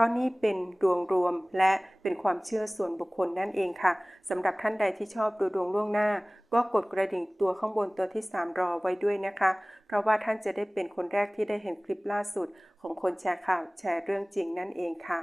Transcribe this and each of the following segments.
ราะนี่เป็นดวงรวมและเป็นความเชื่อส่วนบุคคลนั่นเองค่ะสำหรับท่านใดที่ชอบดูดวงล่วงหน้า ก็กดกระดิ่งตัวข้างบนตัวที่ 3 รอไว้ด้วยนะคะ เพราะว่าท่านจะได้เป็นคนแรกที่ได้เห็นคลิปล่าสุด ของคนแชร์ข่าวแชร์เรื่องจริงนั่นเองค่ะ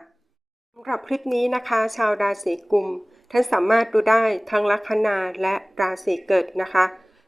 สำหรับคลิปนี้นะคะ ชาวราศีกุม ท่านสามารถดูได้ทั้งลัคนาและราศีเกิดนะคะ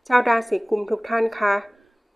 ชาวราศีกุมทุกท่านคะ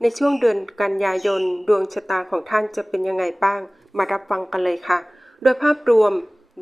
ในช่วงเดือนกันยายนดวงชะตาของท่านจะเป็นยังไงบ้าง มารับฟังกันเลยค่ะ โดยภาพรวม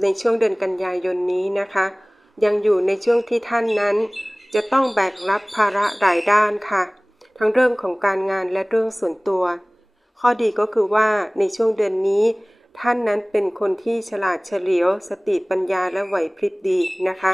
ในช่วงเดือนกันยายนนี้นะคะ ยังอยู่ในช่วงที่ท่านนั้น จะต้องแบกรับภาระหลายด้านค่ะ ทั้งเรื่องของการงานและเรื่องส่วนตัว ข้อดีก็คือว่าในช่วงเดือนนี้ ท่านนั้นเป็นคนที่ฉลาดเฉลียว สติปัญญาและไหวพริบดีนะคะ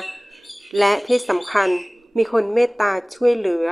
และที่สำคัญมีคนเมตตาช่วยเหลือ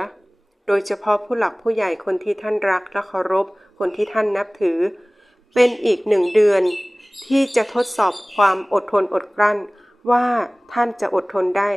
โดยเฉพาะผู้หลักผู้ใหญ่คนที่ท่านรักและเคารพคนที่ท่านนับถือ เป็นอีกหนึ่งเดือน ที่จะทดสอบความอดทนอดกลั้น ว่าท่านจะอดทนได้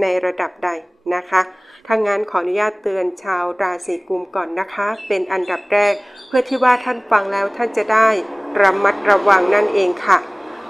ในระดับใดนะคะทางงานขออนุญาตเตือนชาวราศีกุมก่อนนะคะ เป็นอันดับแรก เพื่อที่ว่าท่านฟังแล้วท่านจะได้ระมัดระวังนั่นเองค่ะ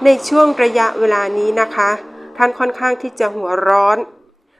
ในช่วงระยะเวลานี้นะคะ ท่านค่อนข้างที่จะหัวร้อน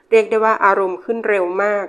เรียกได้ว่าอารมณ์ขึ้นเร็วมาก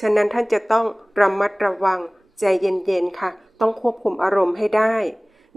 ฉะนั้นท่านจะต้องระมัดระวังใจเย็นๆค่ะ ต้องควบคุมอารมณ์ให้ได้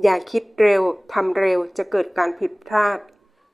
อย่าคิดเร็วทำเร็วจะเกิดการผิดพลาด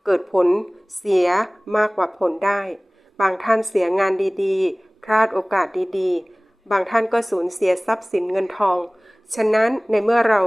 เกิดผลเสียมากกว่าผลได้ บางท่านเสียงานดีๆ พลาดโอกาสดีๆ บางท่านก็สูญเสียทรัพย์สินเงินทอง ฉะนั้นในเมื่อเรา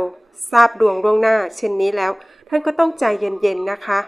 ทราบดวงล่วงหน้า เช่นนี้แล้ว ท่านก็ต้องใจเย็นๆนะคะ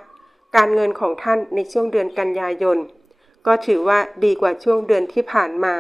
การเงินของท่านในช่วงเดือนกันยายนก็ถือว่าดีกว่าช่วงเดือนที่ผ่านมา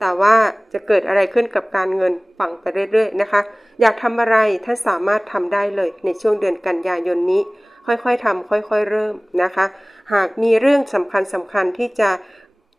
แต่ว่าจะเกิดอะไรขึ้นกับการเงินฟังไปเรื่อยๆนะคะ อยากทำอะไรท่านสามารถทำได้เลยในช่วงเดือนกันยายนนี้ ค่อยๆทำค่อยๆเริ่มนะคะ หากมีเรื่องสำคัญสำคัญที่จะ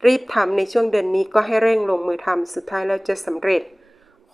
รีบทำในช่วงเดือนนี้ก็ให้เร่งลงมือทำสุดท้ายแล้วจะสำเร็จ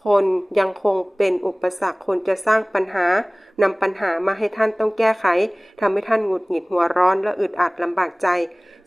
คนยังคงเป็นอุปสรรคคนจะสร้างปัญหานำปัญหามาให้ท่านต้องแก้ไขทำให้ท่านหงุดหงิดหัวร้อนและอึดอัดลำบากใจ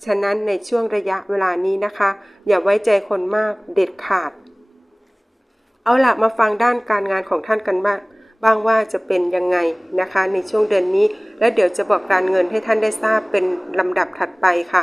ฉะนั้นในช่วงระยะเวลานี้นะคะ อย่าไว้ใจคนมากเด็ดขาด เอาล่ะมาฟังด้านการงานของท่านกันบ้างบ้างว่าจะเป็นยังไงนะคะ ในช่วงเดือนนี้ และเดี๋ยวจะบอกการเงินให้ท่านได้ทราบเป็นลำดับถัดไปค่ะ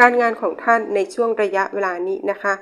การงานของท่านในช่วงระยะเวลานี้นะคะ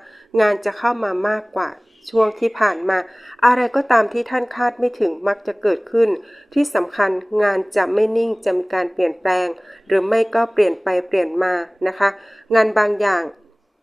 งานจะเข้ามามากกว่า ช่วงที่ผ่านมา อะไรก็ตามที่ท่านคาดไม่ถึงมักจะเกิดขึ้น ที่สำคัญงานจะไม่นิ่งจะมีการเปลี่ยนแปลง หรือไม่ก็เปลี่ยนไปเปลี่ยนมานะคะ งานบางอย่าง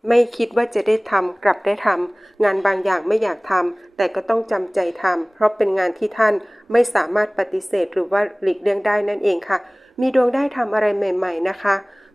ไม่คิดว่าจะได้ทำกลับได้ทำงานบางอย่างไม่อยากทำแต่ก็ต้องจำใจทำเพราะเป็นงานที่ท่านไม่สามารถปฏิเสธหรือว่าหลีกเลี่ยงได้นั่นเองค่ะ มีดวงได้ทำอะไรใหม่ ๆ นะคะ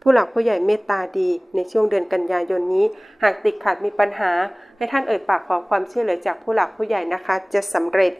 ผู้หลักผู้ใหญ่เมตตาดี ในช่วงเดือนกันยายนนี้ หากติดขัดมีปัญหา ให้ท่านเอ่ยปากขอความช่วยเหลือจากผู้หลักผู้ใหญ่นะคะ จะสำเร็จ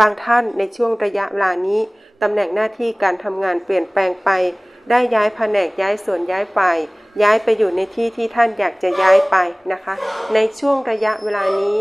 บางท่านในช่วงระยะเวลานี้ตำแหน่งหน้าที่การทำงานเปลี่ยนแปลงไป ได้ย้ายแผนกย้ายส่วนย้ายฝ่ายย้ายไปอยู่ในที่ที่ท่านอยากจะย้ายไปนะคะ ในช่วงระยะเวลานี้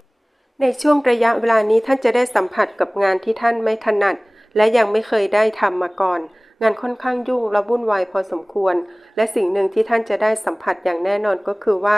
ในช่วงระยะเวลานี้ท่านจะได้สัมผัสกับงานที่ท่านไม่ถนัด และยังไม่เคยได้ทำมาก่อน งานค่อนข้างยุ่งและวุ่นวายพอสมควร และสิ่งหนึ่งที่ท่านจะได้สัมผัสอย่างแน่นอนก็คือว่า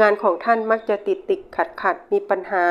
งานของท่านมักจะติดติดขัดขัดมีปัญหา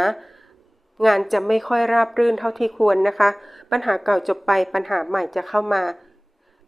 งานจะไม่ค่อยราบรื่นเท่าที่ควรนะคะ ปัญหาเก่าจบไปปัญหาใหม่จะเข้ามา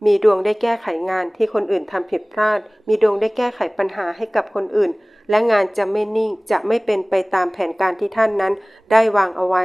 มีดวงได้แก้ไขงานที่คนอื่นทำผิดพลาด มีดวงได้แก้ไขปัญหาให้กับคนอื่น และงานจะไม่นิ่งจะไม่เป็นไปตามแผนการที่ท่านนั้นได้วางเอาไว้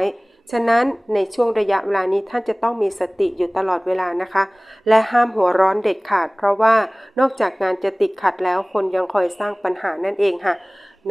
ฉะนั้นในช่วงระยะเวลานี้ท่านจะต้องมีสติอยู่ตลอดเวลานะคะ และห้ามหัวร้อนเด็ดขาด เพราะว่านอกจากงานจะติดขัดแล้วคนยังคอยสร้างปัญหานั่นเองค่ะ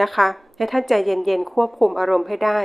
นะคะ ให้ท่านใจเย็นๆควบคุมอารมณ์ให้ได้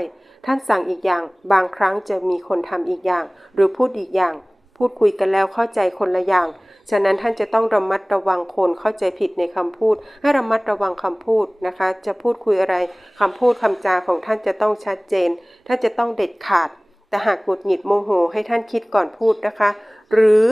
ท่านสั่งอีกอย่าง บางครั้งจะมีคนทำอีกอย่าง หรือพูดอีกอย่าง พูดคุยกันแล้วเข้าใจคนละอย่าง ฉะนั้นท่านจะต้องระมัดระวังคนเข้าใจผิดในคำพูด ให้ระมัดระวังคำพูดนะคะ จะพูดคุยอะไรคำพูดคำจาของท่านจะต้องชัดเจน ท่านจะต้องเด็ดขาด แต่หากหงุดหงิดโมโหให้ท่านคิดก่อนพูดนะคะ หรือ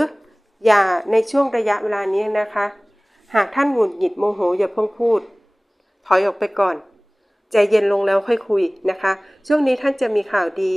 อย่าในช่วงระยะเวลานี้นะคะ หากท่านหงุดหงิดโมโหอย่าเพิ่งพูด ถอยออกไปก่อน ใจเย็นลงแล้วค่อยคุยนะคะ ช่วงนี้ท่านจะมีข่าวดี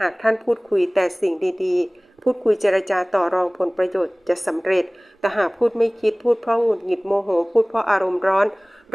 หากท่านพูดคุยแต่สิ่งดีๆ พูดคุยเจรจาต่อรองผลประโยชน์จะสำเร็จ แต่หากพูดไม่คิดพูดเพราะหงุดหงิดโมโห พูดเพราะอารมณ์ร้อน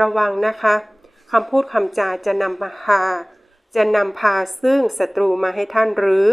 ระวังนะคะคำพูดคำจาจะนำมาพาจะนำพาซึ่งศัตรูมาให้ท่านหรือ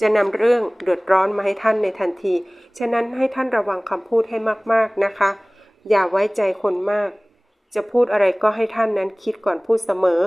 จะนำเรื่องเดือดร้อนมาให้ท่านในทันที ฉะนั้นให้ท่านระวังคำพูดให้มากๆนะคะ อย่าไว้ใจคนมาก จะพูดอะไรก็ให้ท่านนั้นคิดก่อนพูดเสมอ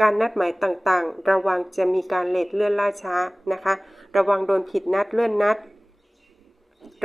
การนัดหมายต่างๆ ระวังจะมีการเลทเลื่อนล่าช้านะคะ ระวังโดนผิดนัดเลื่อนนัด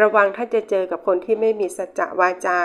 ระวังถ้าจะเจอกับคนที่ไม่มีสัจจะวาจา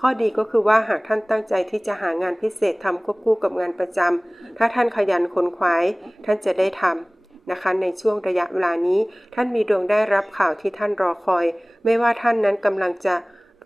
ข้อดีก็คือว่าหากท่านตั้งใจที่จะหางานพิเศษทำควบคู่กับงานประจำถ้าท่านขยันขนขวายท่านจะได้ทำนะคะ ในช่วงระยะเวลานี้ ท่านมีดวงได้รับข่าวที่ท่านรอคอย ไม่ว่าท่านนั้นกำลังจะ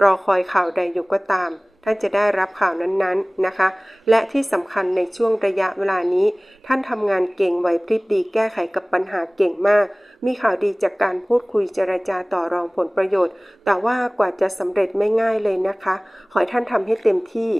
รอคอยข่าวใดอยู่ก็ตาม ท่านจะได้รับข่าวนั้นๆนะคะ และที่สำคัญในช่วงระยะเวลานี้ ท่านทำงานเก่งไหวพริบดีแก้ไขกับปัญหาเก่งมาก มีข่าวดีจากการพูดคุยเจรจาต่อรองผลประโยชน์ แต่ว่ากว่าจะสำเร็จไม่ง่ายเลยนะคะ ขอให้ท่านทำให้เต็มที่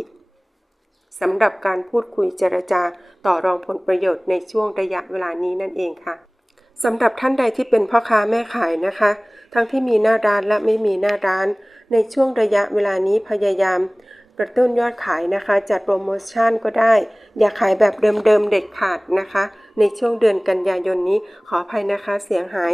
สำหรับการพูดคุยเจรจาต่อรองผลประโยชน์ในช่วงระยะเวลานี้นั่นเองค่ะสำหรับท่านใดที่เป็นพ่อค้าแม่ขายนะคะ ทั้งที่มีหน้าร้านและไม่มีหน้าร้าน ในช่วงระยะเวลานี้พยายาม กระตุ้นยอดขายนะคะ จัดโปรโมชั่นก็ได้ อย่าขายแบบเดิมๆเด็ดขาดนะคะ ในช่วงเดือนกันยายนนี้ขออภัยนะคะเสียงหาย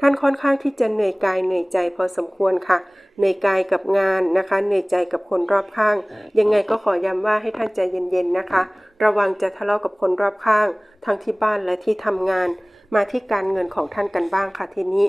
ท่านค่อนข้างที่จะเหนื่อยกายเหนื่อยใจพอสมควรค่ะเหนื่อยกายกับงานนะคะ เหนื่อยใจกับคนรอบข้าง ยังไงก็ขอย้ำว่าให้ท่านใจเย็นๆนะคะ ระวังจะทะเลาะกับคนรอบข้าง ทั้งที่บ้านและที่ทำงาน มาที่การเงินของท่านกันบ้างค่ะทีนี้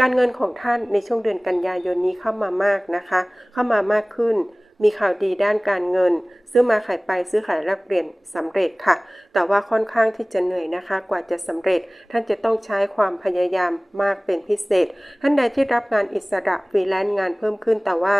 การเงินของท่านในช่วงเดือนกันยายนนี้เข้ามามากนะคะ เข้ามามากขึ้น มีข่าวดีด้านการเงิน ซื้อมาขายไปซื้อขายแลกเปลี่ยนสำเร็จค่ะ แต่ว่าค่อนข้างที่จะเหนื่อยนะคะ กว่าจะสำเร็จ ท่านจะต้องใช้ความพยายามมากเป็นพิเศษ ท่านใดที่รับงานอิสระฟรีแลนซ์งานเพิ่มขึ้น แต่ว่า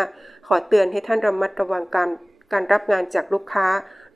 ขอเตือนให้ท่านระมัดระวังการการรับงานจากลูกค้า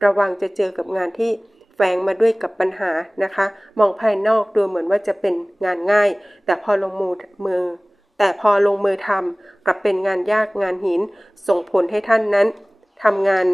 ระวังจะเจอกับงานที่แฝงมาด้วยกับปัญหานะคะ มองภายนอกดูเหมือนว่าจะเป็นงานง่าย แต่พอลงมือมือ แต่พอลงมือทำกลับเป็นงานยากงานหิน ส่งผลให้ท่านนั้นทำงาน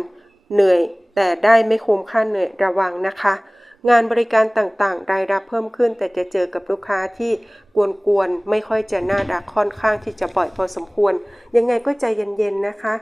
เหนื่อย แต่ได้ไม่คุ้มค่าเหนื่อยระวังนะคะ งานบริการต่างๆรายรับเพิ่มขึ้น แต่จะเจอกับลูกค้าที่กวนๆไม่ค่อยจะน่ารักค่อนข้างที่จะปล่อยพอสมควร ยังไงก็ใจเย็นๆนะคะ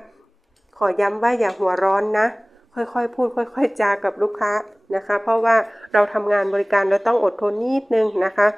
ขอย้ำว่าอย่าหัวร้อนนะค่อยๆ พูดค่อย ๆ จากับลูกค้านะคะ เพราะว่าเราทำงานบริการเราต้องอดทนนิดนึงนะคะ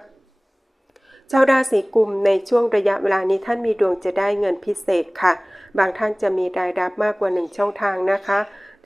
ชาวราศีกุมในช่วงระยะเวลานี้ท่านมีดวงจะได้เงินพิเศษค่ะ บางท่านจะมีรายรับมากกว่าหนึ่งช่องทางนะคะ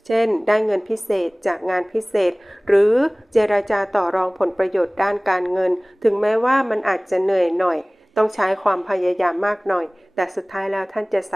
เช่น ได้เงินพิเศษจากงานพิเศษ หรือเจราจาต่อรองผลประโยชน์ด้านการเงิน ถึงแม้ว่ามันอาจจะเหนื่อยหน่อย ต้องใช้ความพยายามมากหน่อย แต่สุดท้ายแล้วท่านจะส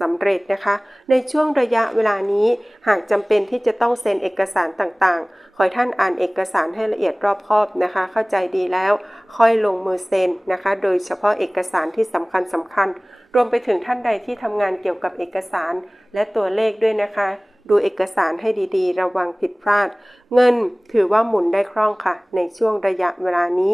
สำเร็จนะคะ ในช่วงระยะเวลานี้ หากจำเป็นที่จะต้องเซ็นเอกสารต่างๆ ขอให้ท่านอ่านเอกสารให้ละเอียดรอบคอบนะคะ เข้าใจดีแล้ว ค่อยลงมือเซ็นนะคะ โดยเฉพาะเอกสารที่สำคัญสำคัญ รวมไปถึงท่านใดที่ทำงานเกี่ยวกับเอกสารและตัวเลขด้วยนะคะ ดูเอกสารให้ดีๆ ระวังผิดพลาด เงินถือว่าหมุนได้คล่องค่ะ ในช่วงระยะเวลานี้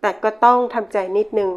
แต่ก็ต้องทำใจนิดนึง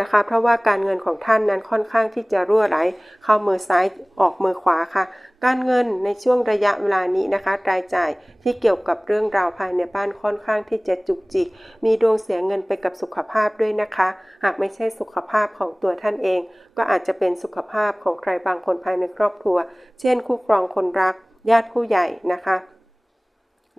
นะคะ เพราะว่าการเงินของท่านนั้นค่อนข้างที่จะรั่วไหล เข้ามือซ้ายออกมือขวาค่ะ การเงินในช่วงระยะเวลานี้นะคะ รายจ่ายที่เกี่ยวกับเรื่องราวภายในบ้านค่อนข้างที่จะจุกจิก มีดวงเสียเงินไปกับสุขภาพด้วยนะคะ หากไม่ใช่สุขภาพของตัวท่านเอง ก็อาจจะเป็นสุขภาพของใครบางคนภายในครอบครัว เช่น คู่ครองคนรัก ญาติผู้ใหญ่นะคะ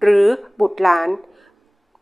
หรือบุตรหลาน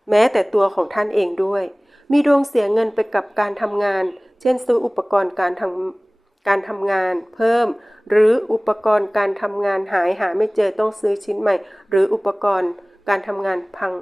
แม้แต่ตัวของท่านเองด้วย มีดวงเสียเงินไปกับการทำงาน เช่นซื้ออุปกรณ์การทำการทำงาน เพิ่ม หรืออุปกรณ์การทำงานหายหาไม่เจอต้องซื้อชิ้นใหม่ หรืออุปกรณ์การทำงานพัง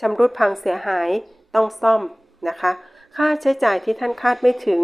ชำรุดพังเสียหายต้องซ่อมนะคะ ค่าใช้จ่ายที่ท่านคาดไม่ถึง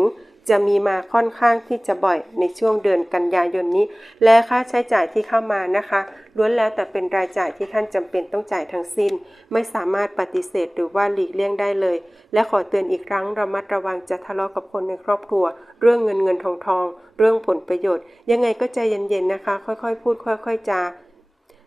จะมีมาค่อนข้างที่จะบ่อยในช่วงเดือนกันยายนนี้ และค่าใช้จ่ายที่เข้ามานะคะล้วนแล้วแต่เป็นรายจ่ายที่ท่านจำเป็นต้องจ่ายทั้งสิ้น ไม่สามารถปฏิเสธหรือว่าหลีกเลี่ยงได้เลย และขอเตือนอีกครั้งระมัดระวังจะทะเลาะกับคนในครอบครัว เรื่องเงินเงินทองทอง เรื่องผลประโยชน์ ยังไงก็ใจเย็นๆนะคะ ค่อยๆ พูด ค่อย ๆจา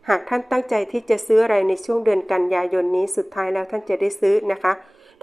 หากท่านตั้งใจที่จะซื้ออะไรในช่วงเดือนกันยายนนี้สุดท้ายแล้วท่านจะได้ซื้อนะคะ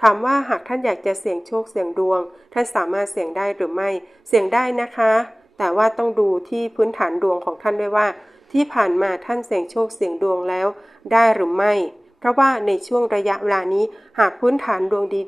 ถามว่าหากท่านอยากจะเสี่ยงโชคเสี่ยงดวง ท่านสามารถเสี่ยงได้หรือไม่ เสี่ยงได้นะคะ แต่ว่าต้องดูที่พื้นฐานดวงของท่านด้วยว่า ที่ผ่านมาท่านเสี่ยงโชคเสี่ยงดวงแล้ว ได้หรือไม่ เพราะว่าในช่วงระยะเวลานี้หากพื้นฐานดวงดี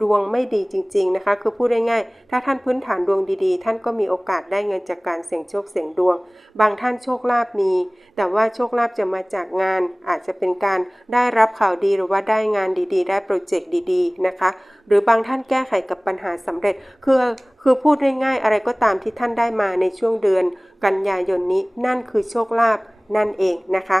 ดวงไม่ดีจริง ๆนะคะ คือพูดง่ายๆถ้าท่านพื้นฐานดวงดีๆ ท่านก็มีโอกาสได้เงินจากการเสี่ยงโชคเสี่ยงดวง บางท่านโชคลาภมี แต่ว่าโชคลาภจะมาจากงาน อาจจะเป็นการได้รับข่าวดีหรือว่าได้งานดีๆ ได้โปรเจกต์ดีๆนะคะ หรือบางท่านแก้ไขกับปัญหาสำเร็จ คือคือพูดง่ายๆอะไรก็ตามที่ท่านได้มาในช่วงเดือน กันยายนนี้นั่นคือโชคลาภนั่นเองนะคะ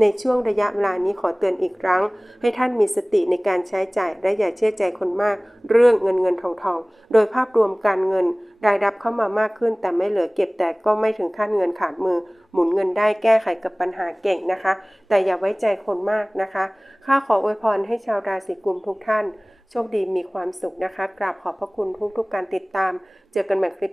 ในช่วงระยะเวลานี้ขอเตือนอีกครั้ง ให้ท่านมีสติในการใช้จ่ายและอย่าเชื่อใจคนมาก เรื่องเงินเงินทองทอง โดยภาพรวมการเงินรายรับเข้ามามากขึ้น แต่ไม่เหลือเก็บแต่ก็ไม่ถึงขั้นเงินขาดมือ หมุนเงินได้แก้ไขกับปัญหาเก่งนะคะ แต่อย่าไว้ใจคนมากนะคะข้าขออวยพรให้ชาวราศีกุมทุกท่านโชคดีมีความสุขนะคะ กราบขอบพระคุณทุกๆการติดตาม เจอกันใหม่คลิป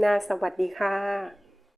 หน้า สวัสดีค่ะ